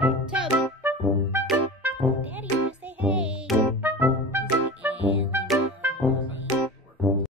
Toby.